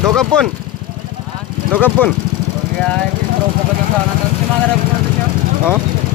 Doka pun. Doka pun. Ke Oh.